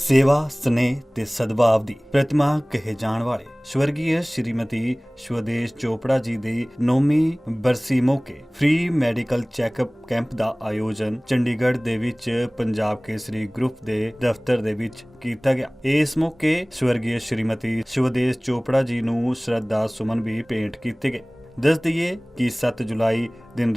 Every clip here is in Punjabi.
ਸੇਵਾ, ਸਨੇਹ ਤੇ ਸਦਭਾਵ ਦੀ ਪ੍ਰਤਿਮਾ ਕਹੇ ਜਾਣ ਵਾਲੇ ਸਵਰਗੀ ਸ਼੍ਰੀਮਤੀ ਸ਼ਵਦੇਸ਼ ਚੋਪੜਾ ਜੀ ਦੀ ਨੌਵੀਂ ਬਰਸੀ ਮੌਕੇ ਫ੍ਰੀ ਮੈਡੀਕਲ ਚੈੱਕਅਪ ਕੈਂਪ ਦਾ ਆਯੋਜਨ ਚੰਡੀਗੜ੍ਹ ਦੇ ਵਿੱਚ ਪੰਜਾਬ ਕੇਸਰੀ ਗਰੁੱਪ ਦੇ ਦਫ਼ਤਰ ਦੇ ਵਿੱਚ ਕੀਤਾ ਗਿਆ। ਇਸ ਮੌਕੇ ਸਵਰਗੀ ਸ਼੍ਰੀਮਤੀ ਸ਼ਵਦੇਸ਼ ਚੋਪੜਾ ਜੀ ਨੂੰ ਸ਼ਰਧਾ ਸੁਮਨ ਵੀ ਭੇਂਟ ਕੀਤੇ ਗਏ। ਦੱਸ ਦਈਏ ਕਿ 7 ਜੁਲਾਈ, ਦਿਨ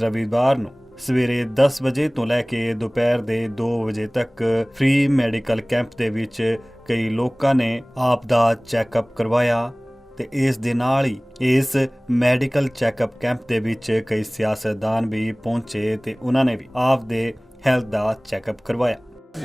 ਰਵੀਵਾਰ ਨੂੰ ਸਵੇਰੇ 10 ਵਜੇ ਤੋਂ ਲੈ ਕੇ ਦੁਪਹਿਰ ਦੇ 2 ਵਜੇ ਤੱਕ ਫ੍ਰੀ ਮੈਡੀਕਲ ਕੈਂਪ ਦੇ ਵਿੱਚ ਕਈ ਲੋਕਾਂ ਨੇ ਆਪ ਦਾ ਚੈੱਕਅਪ ਕਰਵਾਇਆ ਤੇ ਇਸ ਦੇ ਨਾਲ ਹੀ ਇਸ ਮੈਡੀਕਲ ਚੈੱਕਅਪ ਕੈਂਪ ਦੇ ਵਿੱਚ ਕਈ ਸਿਆਸਤਦਾਨ ਵੀ ਪਹੁੰਚੇ ਤੇ ਉਹਨਾਂ ਨੇ ਵੀ ਆਪ ਦੇ ਹੈਲਥ ਦਾ ਚੈੱਕਅਪ ਕਰਵਾਇਆ।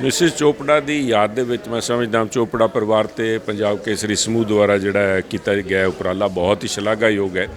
ਮਿਸਿਸ ਚੋਪੜਾ ਦੀ ਯਾਦ ਦੇ ਵਿੱਚ ਮੈਂ ਸਮਝਦਾ ਚੋਪੜਾ ਪਰਿਵਾਰ ਤੇ ਪੰਜਾਬ ਕੇਸਰੀ ਸਮੂਹ ਦੁਆਰਾ ਜਿਹੜਾ ਕੀਤਾ ਗਿਆ ਉਪਰਾਲਾ ਬਹੁਤ ਹੀ ਸ਼ਲਾਘਾਯੋਗ ਹੈ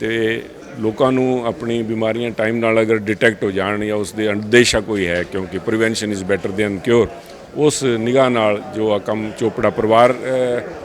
ਤੇ ਲੋਕਾਂ ਨੂੰ ਆਪਣੀ ਬਿਮਾਰੀਆਂ ਟਾਈਮ ਨਾਲ ਅਗਰ ਡਿਟੈਕਟ ਹੋ ਜਾਣ ਜਾਂ ਉਸ ਦੇ ਅੰਦੇਸ਼ਾ ਕੋਈ ਹੈ, ਕਿਉਂਕਿ prevention is better than cure ਉਸ ਨਿਗਾਹ ਨਾਲ ਜੋ ਆ ਕੰਮ ਚੋਪੜਾ ਪਰਿਵਾਰ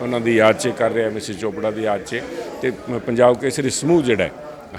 ਉਹਨਾਂ ਦੀ ਯਾਦ 'ਚ ਕਰ ਰਿਹਾ, ਮਿਸਿਸ ਚੋਪੜਾ ਦੀ ਯਾਦ 'ਚ, ਤੇ ਪੰਜਾਬ ਕੇਸਰੀ ਸਮੂਹ ਜਿਹੜਾ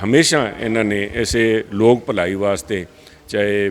ਹਮੇਸ਼ਾ ਇਹਨਾਂ ਨੇ ਇਸੇ ਲੋਕ ਭਲਾਈ ਵਾਸਤੇ ਚਾਹੇ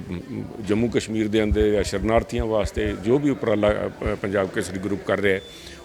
ਜੰਮੂ ਕਸ਼ਮੀਰ ਦੇ ਅੰਦਰ ਜਾਂ ਸ਼ਰਨਾਰਥੀਆਂ ਵਾਸਤੇ ਜੋ ਵੀ ਉਪਰਾਲਾ ਪੰਜਾਬ ਕੇਸਰੀ ਗਰੁੱਪ ਕਰ ਰਿਹਾ ਹੈ,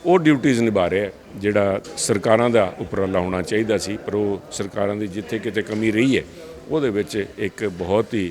ਉਹ ਡਿਊਟੀਆਂ ਨਿਭਾ ਰਿਹਾ ਜਿਹੜਾ ਸਰਕਾਰਾਂ ਦਾ ਉਪਰਾਲਾ ਹੋਣਾ ਚਾਹੀਦਾ ਸੀ, ਪਰ ਉਹ ਸਰਕਾਰਾਂ ਦੀ ਜਿੱਥੇ ਕਿਤੇ ਕਮੀ ਰਹੀ ਹੈ, ਉਹਦੇ ਵਿੱਚ ਇੱਕ ਬਹੁਤ ਹੀ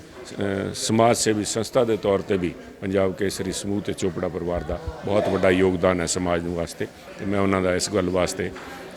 ਸਮਾਜ ਸੇਵੀ ਸੰਸਥਾ ਦੇ ਤੌਰ ਤੇ ਵੀ ਪੰਜਾਬ ਕੇਸਰੀ ਸਮੂਹ ਤੇ ਚੋਪੜਾ ਪਰਿਵਾਰ ਦਾ ਬਹੁਤ ਵੱਡਾ ਯੋਗਦਾਨ ਹੈ ਸਮਾਜ ਨੂੰ ਵਾਸਤੇ, ਤੇ ਮੈਂ ਉਹਨਾਂ ਦਾ ਇਸ ਗੱਲ ਵਾਸਤੇ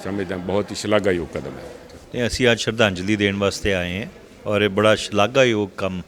ਸਮਝਦਾ ਬਹੁਤ ਹੀ ਸ਼ਲਾਘਾਯੋਗ ਕਦਮ ਹੈ। ਤੇ ਅਸੀਂ ਅੱਜ ਸ਼ਰਧਾਂਜਲੀ ਦੇਣ ਵਾਸਤੇ ਆਏ ਹਾਂ, ਔਰ ਇਹ ਬੜਾ ਸ਼ਲਾਘਾਯੋਗ ਕੰਮ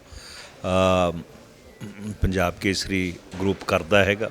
ਪੰਜਾਬ ਕੇਸਰੀ ਗਰੁੱਪ ਕਰਦਾ ਹੈਗਾ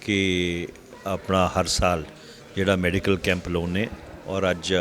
ਕਿ ਆਪਣਾ ਹਰ ਸਾਲ ਜਿਹੜਾ ਮੈਡੀਕਲ ਕੈਂਪ ਲਾਉਂਦੇ ਔਰ ਅੱਜ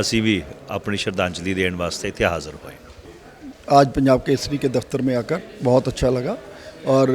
ਅਸੀਂ ਵੀ ਆਪਣੀ ਸ਼ਰਧਾਂਜਲੀ ਦੇਣ ਵਾਸਤੇ ਇੱਥੇ ਹਾਜ਼ਰ ਹੋਏ आज पंजाब केसरी के दफ्तर में आकर बहुत अच्छा लगा और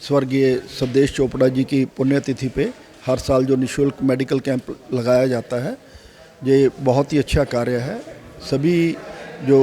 स्वर्गीय सवदेश चोपड़ा जी की पुण्यतिथि पे हर साल जो निशुल्क मेडिकल कैंप लगाया जाता है ये बहुत ही अच्छा कार्य है सभी जो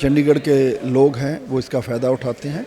चंडीगढ़ के लोग हैं, वो इसका फ़ायदा उठाते हैं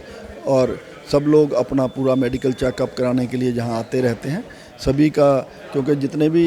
और सब लोग अपना पूरा मेडिकल चेकअप कराने के लिए जहाँ आते रहते हैं। सभी का, क्योंकि जितने भी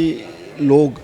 लोग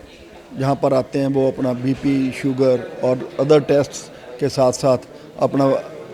जहाँ पर आते हैं, वो अपना बीपी शुगर और अदर टेस्ट के साथ साथ अपना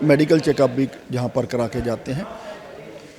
मेडिकल चेकअप भी जहाँ पर करा के जाते हैं।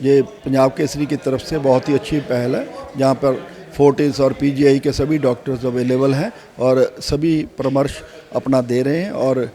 ये पंजाब केसरी की तरफ़ से बहुत ही अच्छी पहल है, जहाँ पर फोर्टिस और पीजीआई के सभी डॉक्टर्स अवेलेबल हैं और सभी परामर्श अपना दे रहे हैं और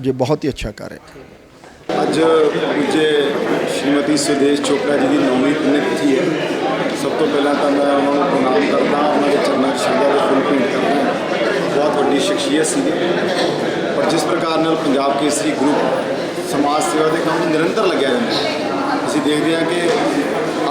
ये बहुत ही अच्छा कार्य है ਅੱਜ ਪੂਜੇ ਸ਼੍ਰੀਮਤੀ ਸੁਦੇਸ਼ ਚੋਪੜਾ ਜੀ ਦੀ ਨੌਵੀਂ ਪੁੰਨਤਿਥੀ ਹੈ ਸਭ ਤੋਂ ਪਹਿਲਾਂ ਤਾਂ ਮੈਂ ਉਹਨਾਂ ਨੂੰ ਪ੍ਰਣਾਮ ਕਰਦਾ ਹਾਂ ਉਹਨਾਂ ਦੇ ਚਰਨਾਂ 'ਚ ਸ਼ਰਧਾ ਦੇ ਫੁੱਲ ਭੇਂਟ ਕਰਦਾ ਹਾਂ ਬਹੁਤ ਵੱਡੀ ਸ਼ਖਸੀਅਤ ਸੀ ਪਰ ਜਿਸ ਪ੍ਰਕਾਰ ਨਾਲ ਪੰਜਾਬ ਕੇਸਰੀ ਗਰੁੱਪ ਸਮਾਜ ਸੇਵਾ ਦੇ ਕੰਮ 'ਚ ਨਿਰੰਤਰ ਲੱਗਿਆ ਰਹਿੰਦਾ ਹੈ। ਅਸੀਂ ਦੇਖਦੇ ਹਾਂ ਕਿ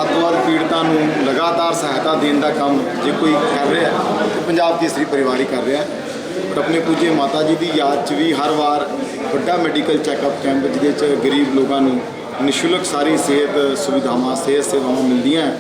ਅੱਤਵਾਦ ਪੀੜਤਾਂ ਨੂੰ ਲਗਾਤਾਰ ਸਹਾਇਤਾ ਦੇਣ ਦਾ ਕੰਮ ਜੇ ਕੋਈ ਕਰ ਰਿਹਾ ਹੈ ਤੇ ਪੰਜਾਬ ਕੇਸਰੀ ਪਰਿਵਾਰ ਹੀ ਕਰ ਰਿਹਾ ਹੈ ਪਰ ਆਪਣੇ ਪੂਜੇ ਮਾਤਾ ਜੀ ਦੀ ਯਾਦ 'ਚ ਵੀ ਹਰ ਵਾਰ ਵੱਡਾ ਮੈਡੀਕਲ ਚੈੱਕਅਪ ਕੈਂਪ ਜਿਹਦੇ 'ਚ ਗਰੀਬ ਲੋਕਾਂ ਨੂੰ ਨਿਸ਼ੁਲਕ ਸਾਰੀ ਸਿਹਤ ਸੁਵਿਧਾਵਾਂ, ਸਿਹਤ ਸੇਵਾਵਾਂ ਮਿਲਦੀਆਂ ਹੈ।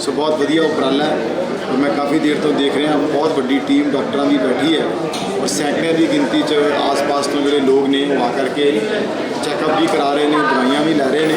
ਸੋ ਬਹੁਤ ਵਧੀਆ ਉਪਰਾਲਾ ਹੈ ਔਰ ਮੈਂ ਕਾਫੀ ਦੇਰ ਤੋਂ ਦੇਖ ਰਿਹਾ, ਬਹੁਤ ਵੱਡੀ ਟੀਮ ਡਾਕਟਰਾਂ ਦੀ ਬੈਠੀ ਹੈ ਔਰ ਸੈਂਕੜੇ ਦੀ ਗਿਣਤੀ 'ਚ ਆਸ-ਪਾਸ ਤੋਂ ਜਿਹੜੇ ਲੋਕ ਨੇ ਉਹ ਆ ਕਰਕੇ ਚੈੱਕਅਪ ਵੀ ਕਰਾ ਰਹੇ ਨੇ, ਦਵਾਈਆਂ ਵੀ ਲੈ ਰਹੇ ਨੇ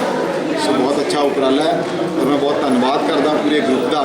ਸੋ ਬਹੁਤ ਅੱਛਾ ਉਪਰਾਲਾ ਹੈ ਔਰ ਮੈਂ ਬਹੁਤ ਧੰਨਵਾਦ ਕਰਦਾ ਪੂਰੇ ਗਰੁੱਪ ਦਾ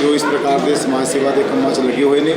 ਜੋ ਇਸ ਪ੍ਰਕਾਰ ਦੇ ਸਮਾਜ ਸੇਵਾ ਦੇ ਕੰਮਾਂ 'ਚ ਲੱਗੇ ਹੋਏ ਨੇ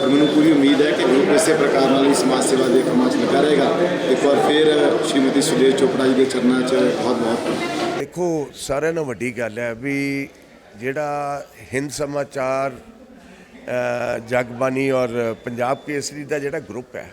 ਔਰ ਮੈਨੂੰ ਪੂਰੀ ਉਮੀਦ ਹੈ ਕਿ ਗਰੁੱਪ ਇਸੇ ਪ੍ਰਕਾਰ ਨਾਲ ਹੀ ਸਮਾਜ ਸੇਵਾ ਦੇ ਕੰਮਾਂ 'ਚ ਲੱਗਾ ਰਹੇਗਾ। ਇੱਕ ਵਾਰ ਫਿਰ ਸ਼੍ਰੀਮਤੀ ਸੁਦੇਸ਼ ਚੋਪੜਾ ਜੀ ਦੇ ਚਰਨਾਂ 'ਚ ਬਹੁਤ ਬਹੁਤ ਦੇਖੋ ਸਾਰਿਆਂ ਨਾਲੋਂ ਵੱਡੀ ਗੱਲ ਹੈ ਵੀ ਜਿਹੜਾ ਹਿੰਦ ਸਮਾਚਾਰ ਅ, ਜਗਬਾਣੀ ਔਰ ਪੰਜਾਬ ਕੇਸਰੀ ਦਾ ਜਿਹੜਾ ਗਰੁੱਪ ਹੈ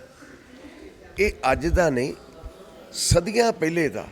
ਇਹ ਅੱਜ ਦਾ ਨਹੀਂ ਸਦੀਆਂ ਪਹਿਲੇ ਦਾ।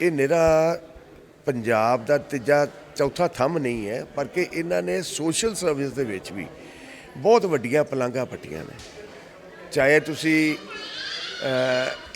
ਇਹ ਨਿਰਾ ਪੰਜਾਬ ਦਾ ਤੀਜਾ ਚੌਥਾ ਥੰਮ ਨਹੀਂ ਹੈ ਪਰ ਕਿ ਇਹਨਾਂ ਨੇ ਸੋਸ਼ਲ ਸਰਵਿਸ ਦੇ ਵਿੱਚ ਵੀ ਬਹੁਤ ਵੱਡੀਆਂ ਪਲਾਂਘਾਂ ਪੱਟੀਆਂ ਨੇ। ਚਾਹੇ ਤੁਸੀਂ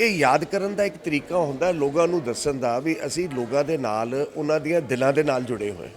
ਇਹ ਯਾਦ ਕਰਨ ਦਾ ਇੱਕ ਤਰੀਕਾ ਹੁੰਦਾ ਲੋਕਾਂ ਨੂੰ ਦੱਸਣ ਦਾ ਵੀ ਅਸੀਂ ਲੋਕਾਂ ਦੇ ਨਾਲ, ਉਹਨਾਂ ਦੀਆਂ ਦਿਲਾਂ ਦੇ ਨਾਲ ਜੁੜੇ ਹੋਏ।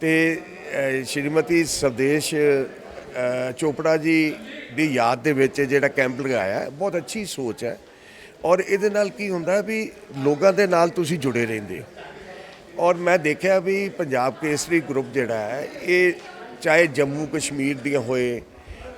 ਤੇ ਸ਼੍ਰੀਮਤੀ ਸਵਦੇਸ਼ ਚੋਪੜਾ ਜੀ ਦੀ ਯਾਦ ਦੇ ਵਿੱਚ ਜਿਹੜਾ ਕੈਂਪ ਲਗਾਇਆ ਬਹੁਤ ਅੱਛੀ ਸੋਚ ਹੈ। ਔਰ ਇਹਦੇ ਨਾਲ ਕੀ ਹੁੰਦਾ ਵੀ ਲੋਕਾਂ ਦੇ ਨਾਲ ਤੁਸੀਂ ਜੁੜੇ ਰਹਿੰਦੇ ਹੋ। ਔਰ ਮੈਂ ਦੇਖਿਆ ਵੀ ਪੰਜਾਬ ਕੇਸਰੀ ਗਰੁੱਪ ਜਿਹੜਾ ਹੈ, ਇਹ ਚਾਹੇ ਜੰਮੂ ਕਸ਼ਮੀਰ ਦੀਆਂ ਹੋਏ,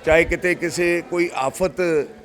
ਚਾਹੇ ਕਿਤੇ ਕਿਸੇ ਕੋਈ ਆਫਤ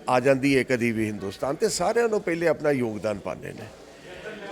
ਆ ਜਾਂਦੀ ਹੈ ਕਦੀ ਵੀ ਹਿੰਦੁਸਤਾਨ ਤੇ, ਸਾਰਿਆਂ ਨੂੰ ਪਹਿਲੇ ਆਪਣਾ ਯੋਗਦਾਨ ਪਾਉਂਦੇ ਨੇ।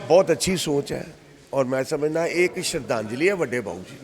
ਬਹੁਤ ਅੱਛੀ ਸੋਚ ਹੈ ਔਰ ਮੈਂ ਸਮਝਦਾ ਇਹ ਇੱਕ ਸ਼ਰਧਾਂਜਲੀ ਹੈ ਵੱਡੇ ਬਾਊ ਜੀ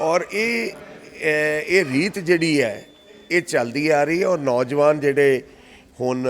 ਔਰ ਇਹ ਇਹ ਰੀਤ ਜਿਹੜੀ ਹੈ, ਇਹ ਚੱਲਦੀ ਆ ਰਹੀ ਹੈ ਔਰ ਨੌਜਵਾਨ ਜਿਹੜੇ ਹੁਣ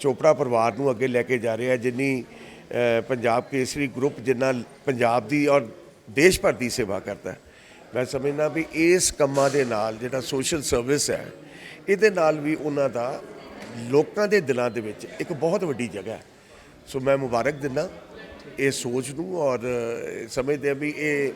ਚੋਪੜਾ ਪਰਿਵਾਰ ਨੂੰ ਅੱਗੇ ਲੈ ਕੇ ਜਾ ਰਹੇ ਆ, ਜਿੰਨੀ ਪੰਜਾਬ ਕੇਸਰੀ ਗਰੁੱਪ ਜਿੰਨਾ ਪੰਜਾਬ ਦੀ ਔਰ ਦੇਸ਼ ਭਰ ਦੀ ਸੇਵਾ ਕਰਦਾ ਹੈ ਮੈਂ ਸਮਝਦਾ ਵੀ ਇਸ ਕੰਮਾਂ ਦੇ ਨਾਲ ਜਿਹੜਾ ਸੋਸ਼ਲ ਸਰਵਿਸ ਹੈ, ਇਹਦੇ ਨਾਲ ਵੀ ਉਹਨਾਂ ਦਾ ਲੋਕਾਂ ਦੇ ਦਿਲਾਂ ਦੇ ਵਿੱਚ ਇੱਕ ਬਹੁਤ ਵੱਡੀ ਜਗ੍ਹਾ ਹੈ। ਸੋ ਮੈਂ ਮੁਬਾਰਕ ਦਿੰਦਾ ਇਹ ਸੋਚ ਨੂੰ ਔਰ ਸਮਝਦੇ ਆ ਵੀ ਇਹ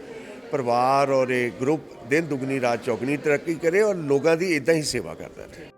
ਪਰਿਵਾਰ ਔਰ ਇਹ ਗਰੁੱਪ ਦਿਨ ਦੁਗਣੀ, ਰਾਤ ਚੌਗਣੀ ਤਰੱਕੀ ਕਰੇ ਔਰ ਲੋਕਾਂ ਦੀ ਇਦਾਂ ਹੀ ਸੇਵਾ ਕਰਦਾ ਰਹੇ।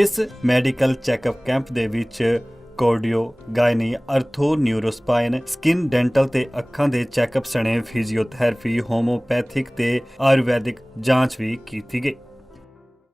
ਇਸ ਮੈਡੀਕਲ ਚੈੱਕਅਪ ਕੈਂਪ ਦੇ ਵਿੱਚ cardio gynae ortho neurospine skin dental ਤੇ ਅੱਖਾਂ ਦੇ ਚੈੱਕਅਪ ਸਣੇ ਫਿਜ਼ੀਓਥੈਰੇਪੀ ਹੋਮੋਪੈਥਿਕ ਤੇ ਆਯੁਰਵੈਦਿਕ ਜਾਂਚ ਵੀ ਕੀਤੀ ਗਈ।